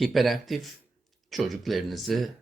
hiperaktif çocuklarınızı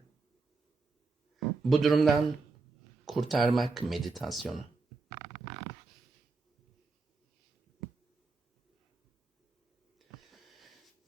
bu durumdan kurtarmak meditasyonu.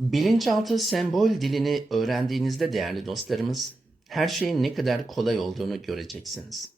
Bilinçaltı sembol dilini öğrendiğinizde değerli dostlarımız, her şeyin ne kadar kolay olduğunu göreceksiniz.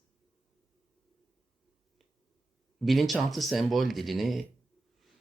Bilinçaltı sembol dilini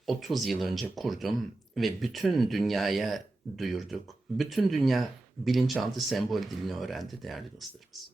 30 yıl önce kurdum ve bütün dünyaya duyurduk. Bütün dünya bilinçaltı sembol dilini öğrendi değerli dostlarımız.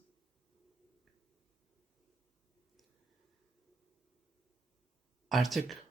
Artık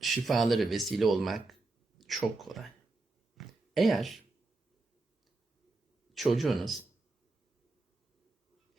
şifaları vesile olmak çok kolay. Eğer çocuğunuz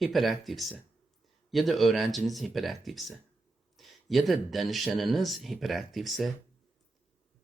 hiperaktifse ya da öğrenciniz hiperaktifse ya da danışanınız hiperaktifse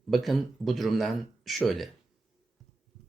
bakın bu durumdan şöyle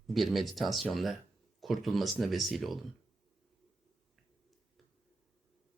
bir meditasyonla kurtulmasına vesile olun.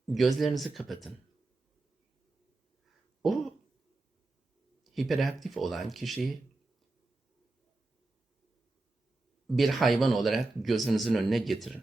Gözlerinizi kapatın. O hiperaktif olan kişiyi bir hayvan olarak gözünüzün önüne getirin.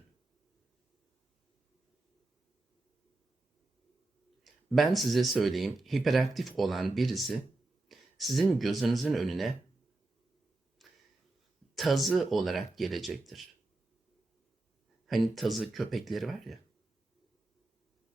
Ben size söyleyeyim, hiperaktif olan birisi sizin gözünüzün önüne tazı olarak gelecektir. Hani tazı köpekleri var ya,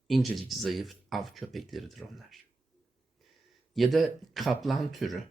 incecik zayıf av köpekleridir onlar. Ya da kaplan türü,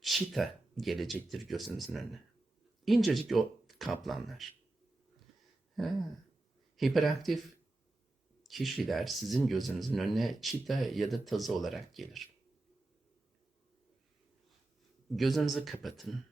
çita gelecektir gözünüzün önüne. İncecik o kaplanlar. Ha. Hiperaktif kişiler sizin gözünüzün önüne çita ya da tazı olarak gelir. Gözünüzü kapatın.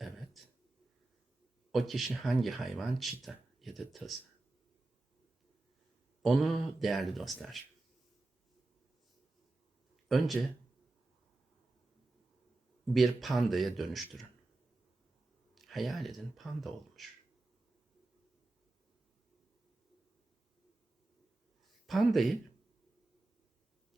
Evet. O kişi hangi hayvan? Çita ya da tazı. Onu değerli dostlar. Önce bir pandaya dönüştürün. Hayal edin panda olmuş. Pandayı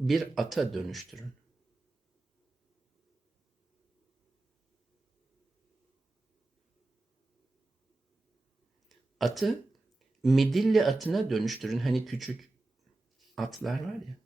bir ata dönüştürün. Atı midilli atına dönüştürün. Hani küçük atlar var ya.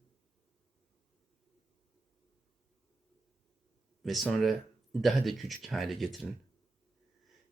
Ve sonra daha da küçük hale getirin.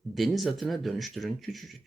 Deniz atına dönüştürün küçücük.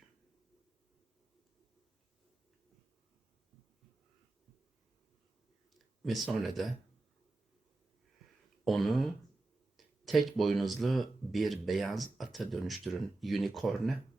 Ve sonra da onu tek boynuzlu bir beyaz ata dönüştürün. Unicorn'a.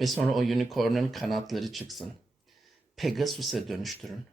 Ve sonra o unicorn'un kanatları çıksın. Pegasus'a dönüştürün.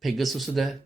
Pegasus'u da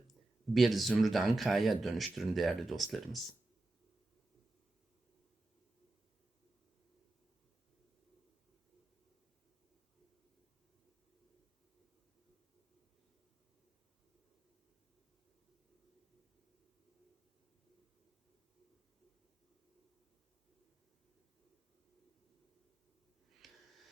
bir zümrüt ankaya dönüştürün değerli dostlarımız.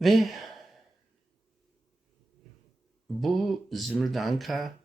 Ve bu zümrüt anka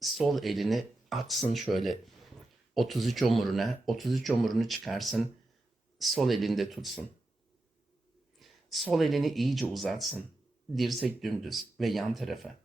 sol elini atsın şöyle 33 omuruna, 33 omurunu çıkarsın, sol elinde tutsun. Sol elini iyice uzatsın, dirsek dümdüz ve yan tarafa.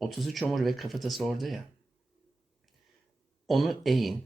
33 omur ve kafatası orada ya. Onu eğin.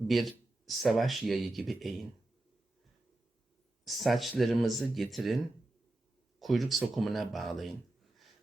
Bir savaş yayı gibi eğin. Saçlarımızı getirin, kuyruk sokumuna bağlayın.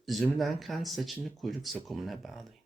Zümrüden kan saçını kuyruk sokumuna bağlayın.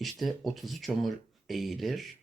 İşte 33 omur eğilir.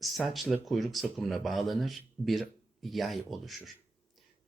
Saçla kuyruk sokumuna bağlanır. Bir yay oluşur.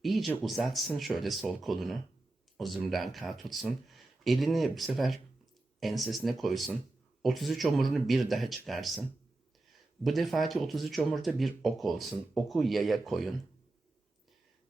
İyice uzatsın şöyle sol kolunu. O zümrüden kan tutsun. Elini bu sefer ensesine koysun. 33 omurunu bir daha çıkarsın. Bu defaki 33 omurda bir ok olsun. Oku yaya koyun.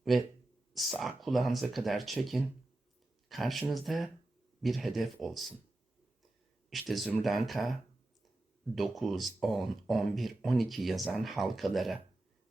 Ve sağ kulağınıza kadar çekin. Karşınızda bir hedef olsun. İşte Zümrüt K 9, 10, 11, 12 yazan halkalara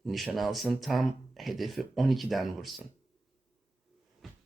nişan alsın tam hedefi 12'den vursun.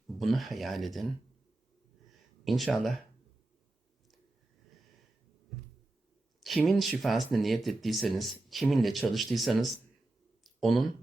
Bunu hayal edin. İnşallah kimin şifasını niyet ettiyseniz, kiminle çalıştıysanız onun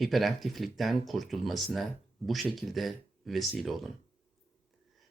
hiperaktiflikten kurtulmasına bu şekilde vesile olun.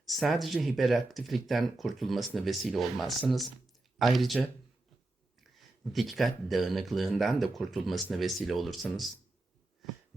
Sadece hiperaktiflikten kurtulmasına vesile olmazsanız ayrıca dikkat dağınıklığından da kurtulmasına vesile olursanız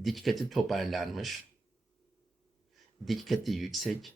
dikkati toparlanmış, dikkati yüksek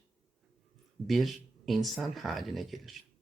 bir insan haline gelir.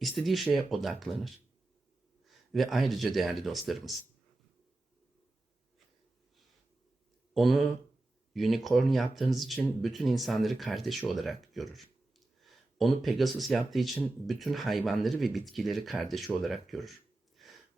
İstediği şeye odaklanır. Ve ayrıca değerli dostlarımız, onu unicorn yaptığınız için bütün insanları kardeşi olarak görür. Onu Pegasus yaptığı için bütün hayvanları ve bitkileri kardeşi olarak görür.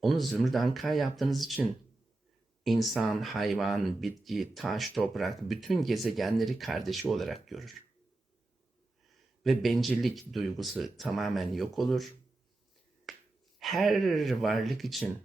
Onu Zümrüt Anka yaptığınız için insan, hayvan, bitki, taş, toprak, bütün gezegenleri kardeşi olarak görür. Ve bencillik duygusu tamamen yok olur. Her varlık için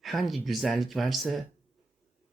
hangi güzellik varsa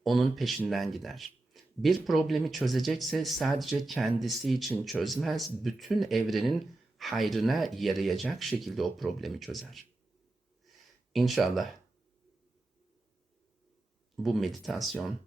onun peşinden gider. Bir problemi çözecekse sadece kendisi için çözmez, bütün evrenin hayrına yarayacak şekilde o problemi çözer. İnşallah bu meditasyon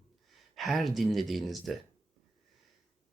her dinlediğinizde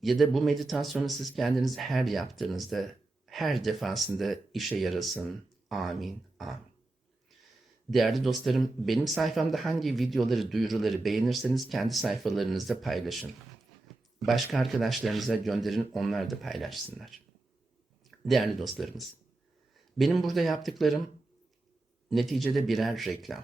ya da bu meditasyonu siz kendiniz her yaptığınızda her defasında işe yarasın. Amin. Amin. Değerli dostlarım, benim sayfamda hangi videoları, duyuruları beğenirseniz kendi sayfalarınızda paylaşın. Başka arkadaşlarınıza gönderin, onlar da paylaşsınlar. Değerli dostlarımız, benim burada yaptıklarım neticede birer reklam.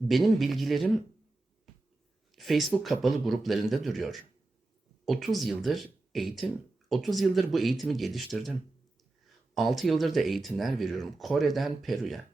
Benim bilgilerim Facebook kapalı gruplarında duruyor. 30 yıldır eğitim, 30 yıldır bu eğitimi geliştirdim. 6 yıldır da eğitimler veriyorum. Kore'den Peru'ya.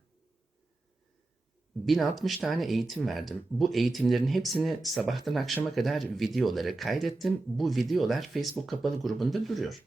1060 tane eğitim verdim. Bu eğitimlerin hepsini sabahtan akşama kadar videolara kaydettim. Bu videolar Facebook kapalı grubunda duruyor.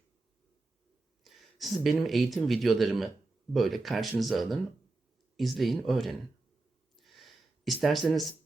Siz benim eğitim videolarımı böyle karşınıza alın, izleyin, öğrenin. İsterseniz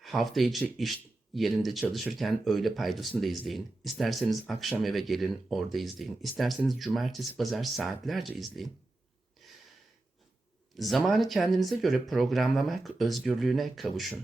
hafta içi iş yerinde çalışırken öğle paydosunu da izleyin. İsterseniz akşam eve gelin orada izleyin. İsterseniz cumartesi pazar saatlerce izleyin. Zamanı kendinize göre programlamak özgürlüğüne kavuşun.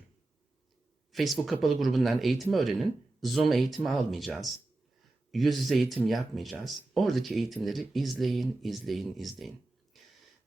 Facebook kapalı grubundan eğitim öğrenin. Zoom eğitimi almayacağız. Yüz yüze eğitim yapmayacağız. Oradaki eğitimleri izleyin, izleyin, izleyin.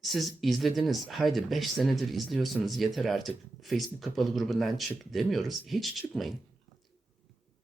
Siz izlediniz, haydi 5 senedir izliyorsunuz yeter artık Facebook kapalı grubundan çık demiyoruz. Hiç çıkmayın.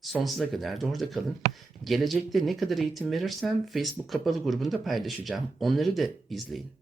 Sonsuza kadar da orada kalın. Gelecekte ne kadar eğitim verirsem Facebook kapalı grubunda paylaşacağım. Onları da izleyin.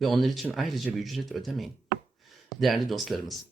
Ve onlar için ayrıca bir ücret ödemeyin. Değerli dostlarımız,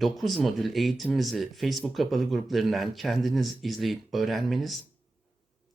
9 modül eğitimimizi Facebook kapalı gruplarından kendiniz izleyip öğrenmeniz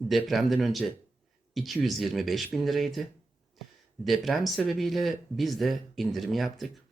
depremden önce 225 bin liraydı. Deprem sebebiyle biz de indirim yaptık.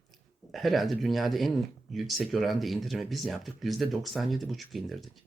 Herhalde dünyada en yüksek oranda indirimi biz yaptık. %97,5 indirdik.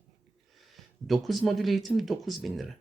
9 modül eğitim 9 bin lira.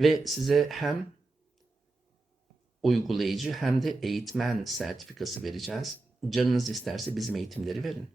Ve size hem uygulayıcı hem de eğitmen sertifikası vereceğiz. Canınız isterse bizim eğitimleri verin.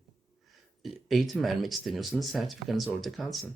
Eğitim vermek istemiyorsanız sertifikanız orada kalsın.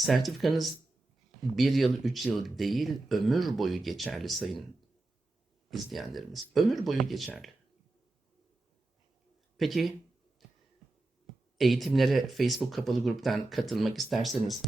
Sertifikanız bir yıl, üç yıl değil, ömür boyu geçerli sayın izleyenlerimiz. Ömür boyu geçerli. Peki eğitimlere Facebook kapalı gruptan katılmak isterseniz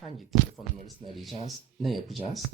hangi telefon numarasını arayacağız? Ne yapacağız?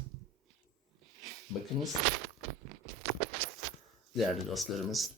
Bakınız değerli dostlarımız.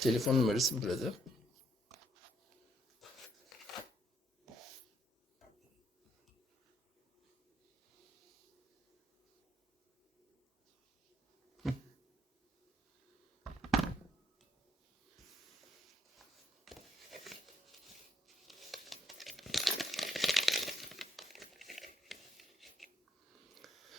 Telefon numarası burada.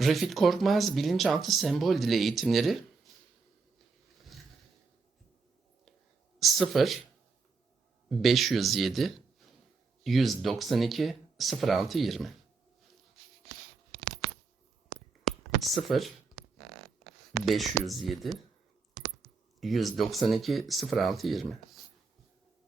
Refik Korkmaz Bilinçaltı Sembol Dili Eğitimleri 0 507 192 06 20 0 507 192 06 20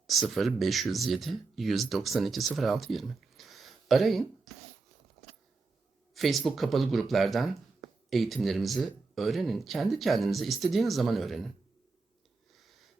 0 507 192 06 20 Arayın. Facebook kapalı gruplardan eğitimlerimizi öğrenin. Kendi kendinize istediğiniz zaman öğrenin.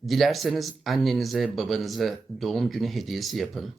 Dilerseniz annenize, babanıza doğum günü hediyesi yapın.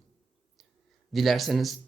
Dilerseniz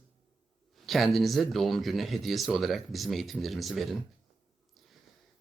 kendinize doğum günü hediyesi olarak bizim eğitimlerimizi verin.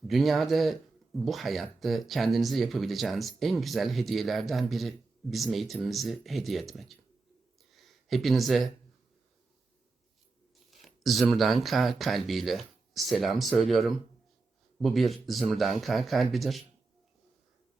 Dünyada bu hayatta kendinize yapabileceğiniz en güzel hediyelerden biri bizim eğitimimizi hediye etmek. Hepinize Zümrüdan K kalbiyle selam söylüyorum. Bu bir Zümrüdan K kalbidir.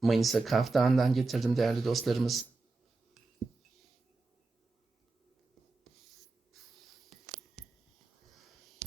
Manisa Kaf Dağı'ndan getirdim değerli dostlarımız.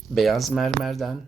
Beyaz mermerden